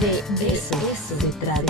De, eso, se trata.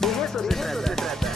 De eso se trata.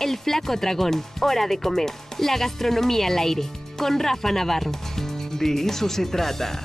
El flaco dragón. Hora de comer. La gastronomía al aire. Con Rafa Navarro. De eso se trata.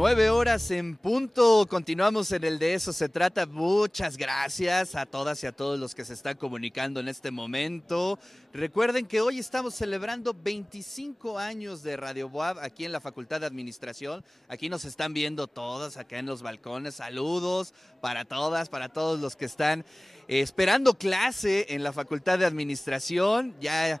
Nueve horas en punto. Continuamos en el de eso se trata. Muchas gracias a todas y a todos los que se están comunicando en este momento. Recuerden que hoy estamos celebrando 25 años de Radio Boab aquí en la Facultad de Administración. Aquí nos están viendo todas acá en los balcones. Saludos para todas, para todos los que están eh, esperando clase en la Facultad de Administración. Ya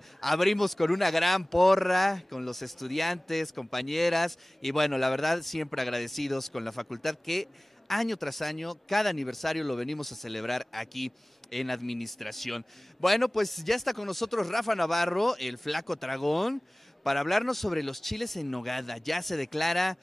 abrimos con una gran porra con los estudiantes, compañeras y bueno, la verdad siempre agradecidos con la facultad que año tras año, cada aniversario lo venimos a celebrar aquí en administración. Bueno, pues ya está con nosotros Rafa Navarro, el flaco tragón, para hablarnos sobre los chiles en nogada. Ya se declara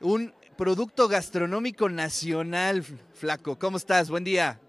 un producto gastronómico nacional, flaco. ¿Cómo estás? Buen día.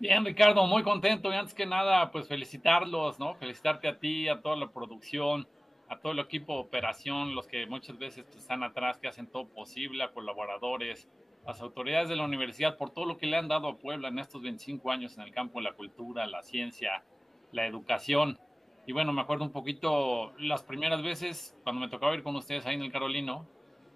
Bien, Ricardo, muy contento. Y antes que nada, pues felicitarlos, ¿no? Felicitarte a ti, a toda la producción, a todo el equipo de operación, los que muchas veces están atrás, que hacen todo posible, a colaboradores, las autoridades de la universidad, por todo lo que le han dado a Puebla en estos 25 años en el campo de la cultura, la ciencia, la educación. Y bueno, me acuerdo un poquito las primeras veces cuando me tocaba ir con ustedes ahí en el Carolino,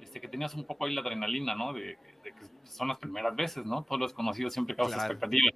este, que tenías un poco ahí la adrenalina, ¿no? De, que son las primeras veces, ¿no? Todos los conocidos siempre causan expectativas.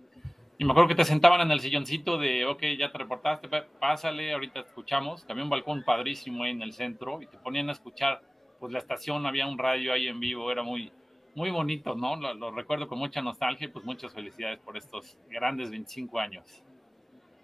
Y me acuerdo que te sentaban en el silloncito de, ok, ya te reportaste, pásale, ahorita escuchamos. Había un balcón padrísimo ahí en el centro y te ponían a escuchar, pues la estación, había un radio ahí en vivo, era muy, muy bonito, ¿no? Lo, recuerdo con mucha nostalgia y pues muchas felicidades por estos grandes 25 años.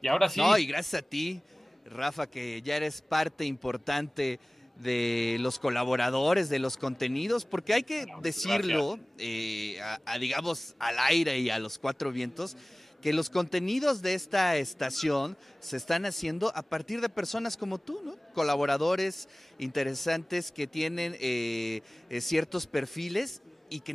Y ahora sí. No, y gracias a ti, Rafa, que ya eres parte importante de los colaboradores, de los contenidos, porque hay que decirlo, eh, a, digamos, al aire y a los cuatro vientos, que los contenidos de esta estación se están haciendo a partir de personas como tú, ¿no? Colaboradores interesantes que tienen eh, eh, ciertos perfiles y que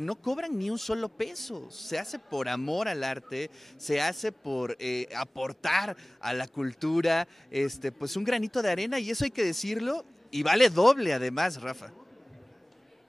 no cobran ni un solo peso. Se hace por amor al arte, se hace por eh, aportar a la cultura, este, pues un granito de arena y eso hay que decirlo y vale doble además, Rafa.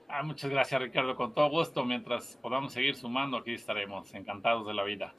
Ah, muchas gracias Ricardo, con todo gusto. Mientras podamos seguir sumando, aquí estaremos encantados de la vida.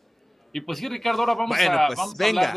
Y pues sí, Ricardo, ahora vamos, a, pues, hablar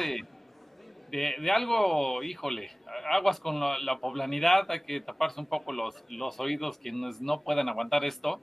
de, algo, híjole, aguas con la, poblanidad, hay que taparse un poco los, los oídos quienes no puedan aguantar esto.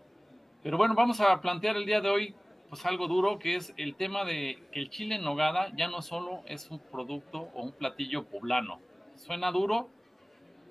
Pero bueno, vamos a plantear el día de hoy pues algo duro, que es el tema de que el chile en nogada ya no solo es un producto o un platillo poblano. Suena duro,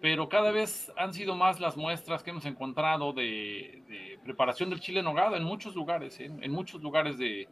pero cada vez han sido más las muestras que hemos encontrado de, preparación del chile en nogada en muchos lugares, ¿eh? en muchos lugares de,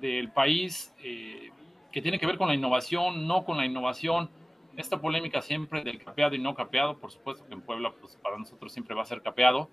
del país eh, que tiene que ver con la innovación, no con la innovación. Esta polémica siempre del capeado y no capeado, por supuesto que en Puebla pues, para nosotros siempre va a ser capeado.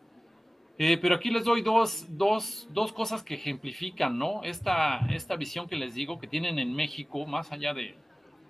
Eh, pero aquí les doy dos, dos, dos, cosas que ejemplifican ¿no? esta, esta visión que les digo que tienen en México, más allá de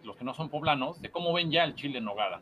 los que no son poblanos, de cómo ven ya el chile en nogada.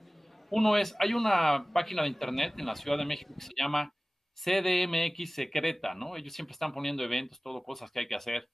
Uno es, hay una página de internet en la Ciudad de México que se llama CDMX Secreta, ¿no? Ellos siempre están poniendo eventos, todo cosas que hay que hacer.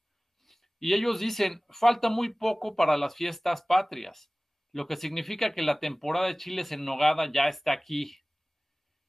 Y ellos dicen, falta muy poco para las fiestas patrias, lo que significa que la temporada de chiles en nogada ya está aquí.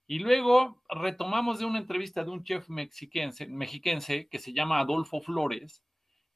Y luego retomamos de una entrevista de un chef mexiquense, mexiquense que se llama Adolfo Flores.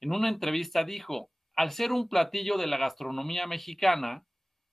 En una entrevista dijo, al ser un platillo de la gastronomía mexicana,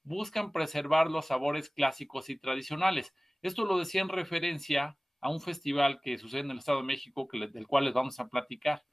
buscan preservar los sabores clásicos y tradicionales. Esto lo decía en referencia a un festival que sucede en el Estado de México, del cual les vamos a platicar.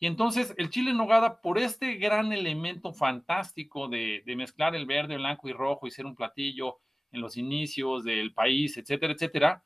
Y entonces el chile en nogada, por este gran elemento fantástico de, mezclar el verde, blanco y rojo y ser un platillo en los inicios del país, etcétera, etcétera,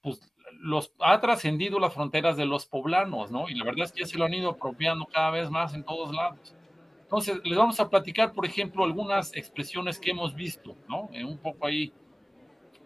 pues los, ha trascendido las fronteras de los poblanos, ¿no? Y la verdad es que se lo han ido apropiando cada vez más en todos lados. Entonces, les vamos a platicar, por ejemplo, algunas expresiones que hemos visto, ¿no? Eh, un poco ahí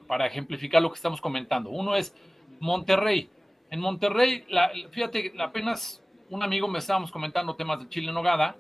para ejemplificar lo que estamos comentando. Uno es Monterrey. En Monterrey, la, fíjate, apenas un amigo me estábamos comentando temas de chile en nogada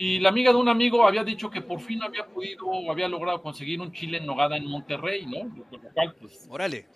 y la amiga de un amigo había dicho que por fin había podido o había logrado conseguir un chile en nogada en Monterrey, ¿no? Lo cual, pues, Órale.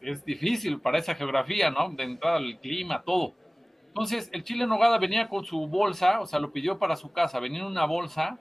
Es, difícil para esa geografía, ¿no? De entrada el clima, todo. Entonces, el chile en nogada venía con su bolsa, o sea, lo pidió para su casa, venía en una bolsa,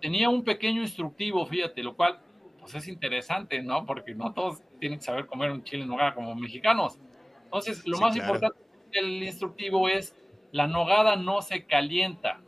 tenía un pequeño instructivo, fíjate, lo cual pues es interesante, ¿no? Porque no todos tienen que saber comer un chile en nogada como mexicanos. Entonces, lo más importante del instructivo es la nogada no se calienta.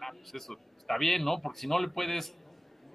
Ah, pues eso está bien, ¿no? Porque si no le puedes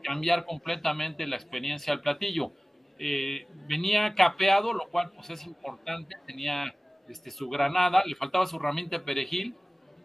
cambiar completamente la experiencia al platillo. Eh, venía capeado, lo cual pues es importante, tenía este, su granada, le faltaba su herramienta de perejil,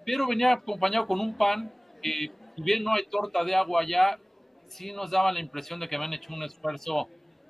pero venía acompañado con un pan que, si bien no hay torta de agua allá, sí nos daba la impresión de que habían hecho un esfuerzo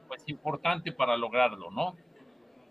pues importante para lograrlo, ¿no?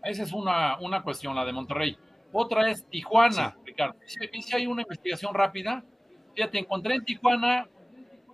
Esa es una, una cuestión, la de Monterrey. Otra es Tijuana, Ricardo. Si hay una investigación rápida. Fíjate, encontré en Tijuana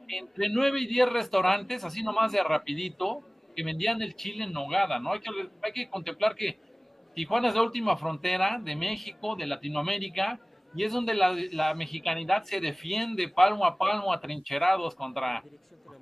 entre 9 y 10 restaurantes, así nomás de rapidito, que vendían el chile en nogada, ¿no? Hay que, hay que contemplar que Tijuana es la última frontera de México, de Latinoamérica, y es donde la, la mexicanidad se defiende palmo a palmo, atrincherados contra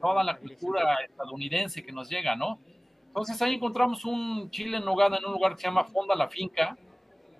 toda la cultura estadounidense que nos llega, ¿no? Entonces ahí encontramos un chile en nogada en un lugar que se llama Fonda la Finca,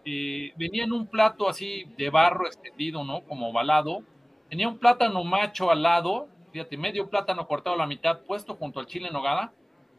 eh, venía en un plato así de barro extendido, ¿no? Como ovalado. Tenía un plátano macho al lado, fíjate, medio plátano cortado a la mitad, puesto junto al chile en nogada.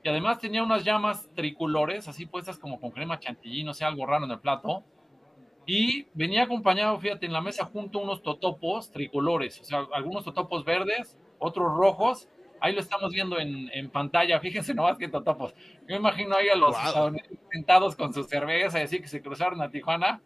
Y además tenía unas llamas tricolores, así puestas como con crema chantilly, no sé, algo raro en el plato. Y venía acompañado, fíjate, en la mesa junto unos totopos tricolores, o sea, algunos totopos verdes, otros rojos, Ahí lo estamos viendo en, en pantalla. Fíjense nomás que totopos. Yo me imagino ahí a los sentados con su cerveza y así que se cruzaron a Tijuana,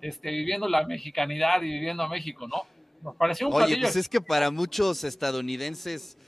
este, viviendo la mexicanidad y viviendo a México, ¿no? Nos pareció un Oye, pues es que para muchos estadounidenses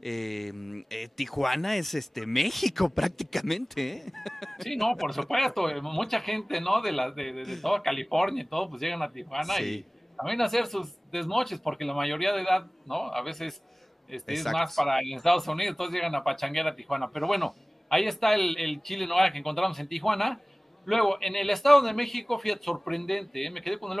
em, eh, Tijuana es este México prácticamente. ¿eh? Sí, no, por supuesto. Mucha gente, ¿no? De, la, de, de, toda California y todo, pues llegan a Tijuana y también a hacer sus desmoches, porque la mayoría de edad, ¿no? A veces este, es más para en Estados Unidos, entonces llegan a Pachanguera, a Tijuana. Pero bueno, ahí está el, el chile nogada que encontramos en Tijuana. Luego, en el Estado de México, fíjate, sorprendente, ¿eh? me quedé con el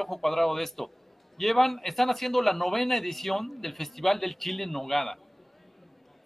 ojo cuadrado de esto. Llevan, están haciendo la novena edición del Festival del Chile Nogada.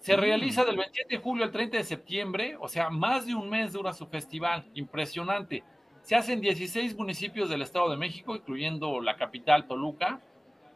Se mm. realiza del 27 de julio al 30 de septiembre, o sea, más de un mes dura su festival, impresionante. Se hacen 16 municipios del Estado de México, incluyendo la capital, Toluca.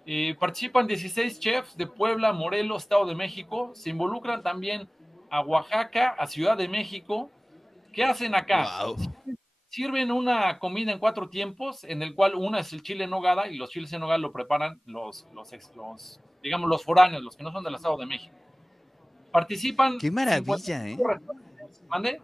Eh, participan 16 chefs de Puebla, Morelos, Estado de México. Se involucran también a Oaxaca, a Ciudad de México. ¿Qué hacen acá? Sirven una comida en cuatro tiempos, en el cual una es el chile en nogada y los chiles en nogada lo preparan los, los, digamos, los foráneos, los que no son del Estado de México. Participan. Qué maravilla, ¿eh? ¿Mande?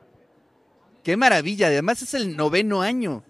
Qué maravilla, además es el noveno año.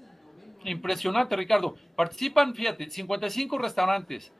Impresionante, Ricardo. Participan, fíjate, 55 restaurantes.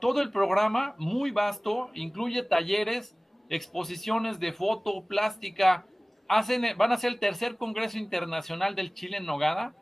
Todo el programa, muy vasto, incluye talleres, exposiciones de foto, plástica. Hacen, van a ser el tercer Congreso Internacional del Chile en Nogada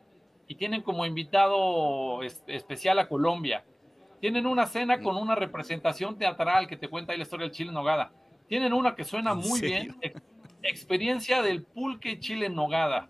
y tienen como invitado especial a Colombia. Tienen una cena con una representación teatral que te cuenta ahí la historia del Chile en Nogada. Tienen una que suena muy bien, experiencia del pulque Chile en Nogada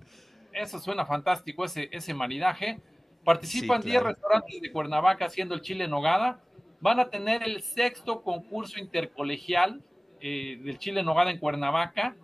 eso suena fantástico, ese, ese maridaje. Participan 10 restaurantes de Cuernavaca haciendo el chile nogada. Van a tener el sexto concurso intercolegial eh, del chile nogada en Cuernavaca.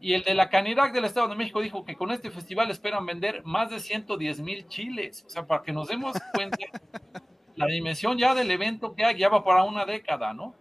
Y el de la Canirac del Estado de México dijo que con este festival esperan vender más de 110 mil chiles. O sea, para que nos demos cuenta la dimensión ya del evento que ya va para una década, ¿no?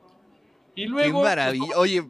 Y luego. Qué maravilla. Pues, Oye,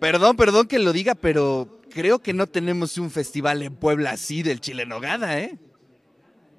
perdón, perdón que lo diga, pero creo que no tenemos un festival en Puebla así del chile nogada, ¿eh?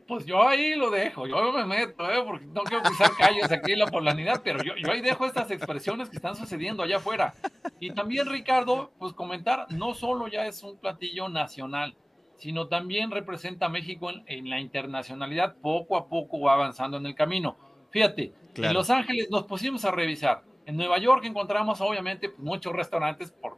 Pues yo ahí lo dejo, yo me meto, ¿eh? porque no quiero pisar calles aquí en la polanidad, pero yo, yo ahí dejo estas expresiones que están sucediendo allá afuera. Y también, Ricardo, pues comentar, no solo ya es un platillo nacional, sino también representa a México en, la internacionalidad, poco a poco va avanzando en el camino. Fíjate, en Los Ángeles nos pusimos a revisar. En Nueva York encontramos obviamente muchos restaurantes por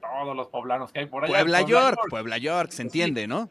todos los poblanos que hay por allá. Puebla, York, Puebla York, se entiende, ¿no?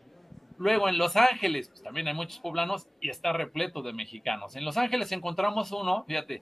Luego en Los Ángeles, pues también hay muchos poblanos y está repleto de mexicanos. En Los Ángeles encontramos uno, fíjate,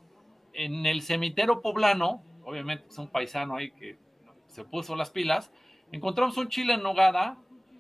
en el cemitero poblano, obviamente es un paisano ahí que se puso las pilas, encontramos un chile en nogada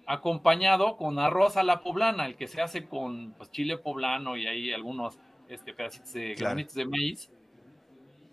acompañado con arroz a la poblana, el que se hace con pues, chile poblano y ahí algunos este, pedacitos de granitos de maíz.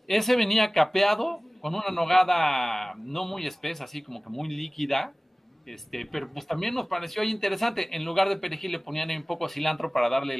Ese venía capeado con una nogada no muy espesa, así como que muy líquida, este, pero pues también nos pareció interesante. En lugar de perejil le ponían un poco cilantro para darle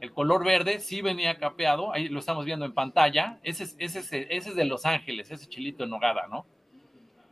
el, color verde, sí venía capeado, ahí lo estamos viendo en pantalla. Ese es, ese, ese es de Los Ángeles, ese chilito en nogada, ¿no?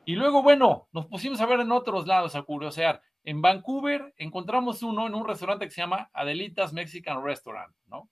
Y luego, bueno, nos pusimos a ver en otros lados, a curiosear. En Vancouver encontramos uno en un restaurante que se llama Adelitas Mexican Restaurant, ¿no?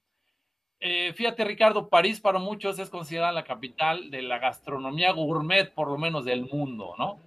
Eh, fíjate, Ricardo, París para muchos es considerada la capital de la gastronomía gourmet, por lo menos del mundo, ¿no?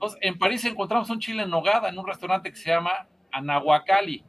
Entonces, en París encontramos un chile en nogada en un restaurante que se llama Anahuacali.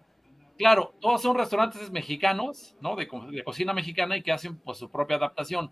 Claro, todos son restaurantes mexicanos, ¿no? De, cocina mexicana y que hacen pues su propia adaptación.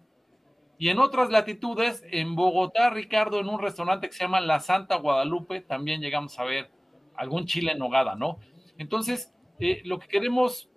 Y en otras latitudes, en Bogotá, Ricardo, en un restaurante que se llama La Santa Guadalupe, también llegamos a ver algún chile en nogada, ¿no? Entonces, eh, lo que queremos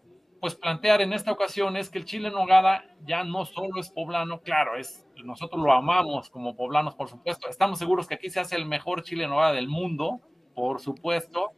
pues plantear en esta ocasión es que el chile en nogada ya no solo es poblano, claro, es nosotros lo amamos como poblanos, por supuesto. Estamos seguros que aquí se hace el mejor chile en nogada del mundo, por supuesto,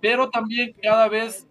pero también cada vez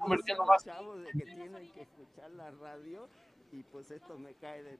convirtiendo más. que tienen que escuchar la radio y pues esto me cae de.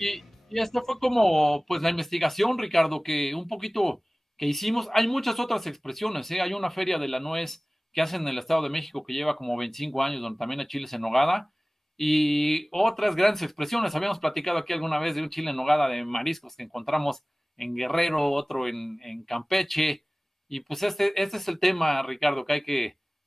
Y, y esto fue como pues la investigación, Ricardo, que un poquito que hicimos. Hay muchas otras expresiones, ¿eh? hay una feria de la nuez que hacen en el Estado de México que lleva como 25 años, donde también hay chiles en nogada, y otras grandes expresiones. Habíamos platicado aquí alguna vez de un chile en nogada de mariscos que encontramos en Guerrero, otro en, Campeche, y pues este, este es el tema, Ricardo, que hay que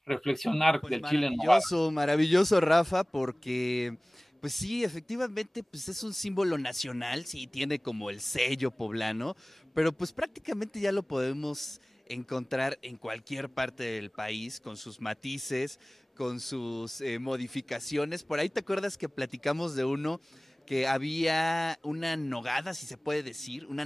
reflexionar pues del chile en nogada. Maravilloso, maravilloso, Rafa, porque... Pues sí, efectivamente, pues es un símbolo nacional, sí, tiene como el sello poblano, pero pues prácticamente ya lo podemos encontrar en cualquier parte del país con sus matices, con sus eh, modificaciones. Por ahí te acuerdas que platicamos de uno que había una nogada, si se puede decir, una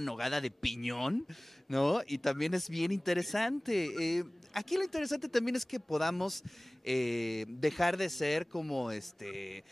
nogada de piñón, ¿no? Y también es bien interesante. Eh, aquí lo interesante también es que podamos eh, dejar de ser como este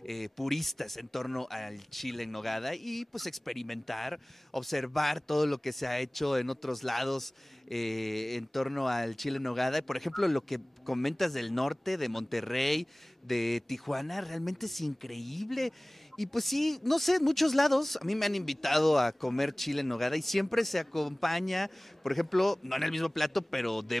puristas en torno al chile en nogada y pues experimentar, observar todo lo que se ha hecho en otros lados eh, en torno al chile en nogada. Por ejemplo, lo que comentas del norte, de Monterrey, de Tijuana, realmente es increíble. Y pues sí, no sé, en muchos lados a mí me han invitado a comer chile en nogada y siempre se acompaña, por ejemplo, no en el mismo plato, pero de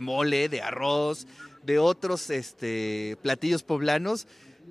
mole, de arroz, de otros este, platillos poblanos.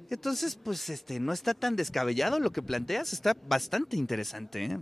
Entonces, pues este, no está tan descabellado lo que planteas, está bastante interesante. ¿eh?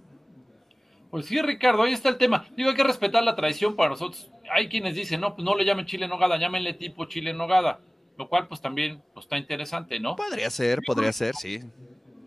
Pues sí, Ricardo, ahí está el tema. Digo, hay que respetar la tradición para nosotros. Hay quienes dicen, no, pues no le llamen chile nogada, llámenle tipo chile nogada. Lo cual, pues también pues, está interesante, ¿no? Podría ser, podría ser, sí.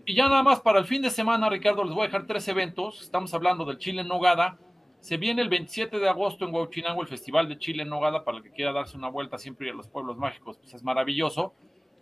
Y ya nada más para el fin de semana, Ricardo, les voy a dejar tres eventos. Estamos hablando del chile nogada, se viene el 27 de agosto en Huachinango el Festival de Chile Nogada, para el que quiera darse una vuelta siempre a los pueblos mágicos, pues es maravilloso.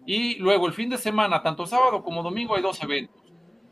Y luego el fin de semana, tanto sábado como domingo, hay dos eventos.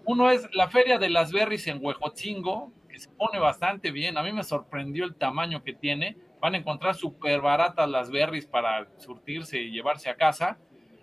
Uno es la Feria de las Berries en Huejotzingo, se pone bastante bien. A mí me sorprendió el tamaño que tiene. Van a encontrar súper baratas las berries para surtirse y llevarse a casa.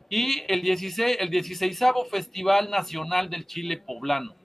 Y el 16, el 16 Festival Nacional del Chile Poblano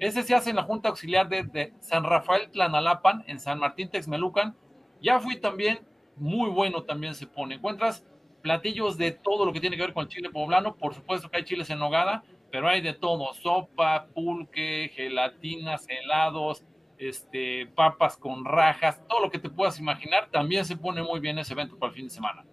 ese se hace en la Junta Auxiliar de, San Rafael Tlanalapan, en San Martín Texmelucan. Ya fui también, muy bueno también se pone. Encuentras platillos de todo lo que tiene que ver con el chile poblano. Por supuesto que hay chiles en nogada, pero hay de todo: sopa, pulque, gelatinas, helados, este, papas con rajas, todo lo que te puedas imaginar. También se pone muy bien ese evento para el fin de semana.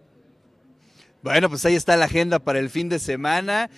Bueno, pues ahí está la agenda para el fin de semana.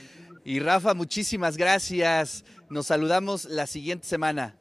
Y Rafa, muchísimas gracias. Nos saludamos la siguiente semana.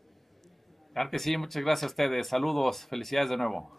Claro que sí, muchas gracias a ustedes. Saludos, felicidades de nuevo.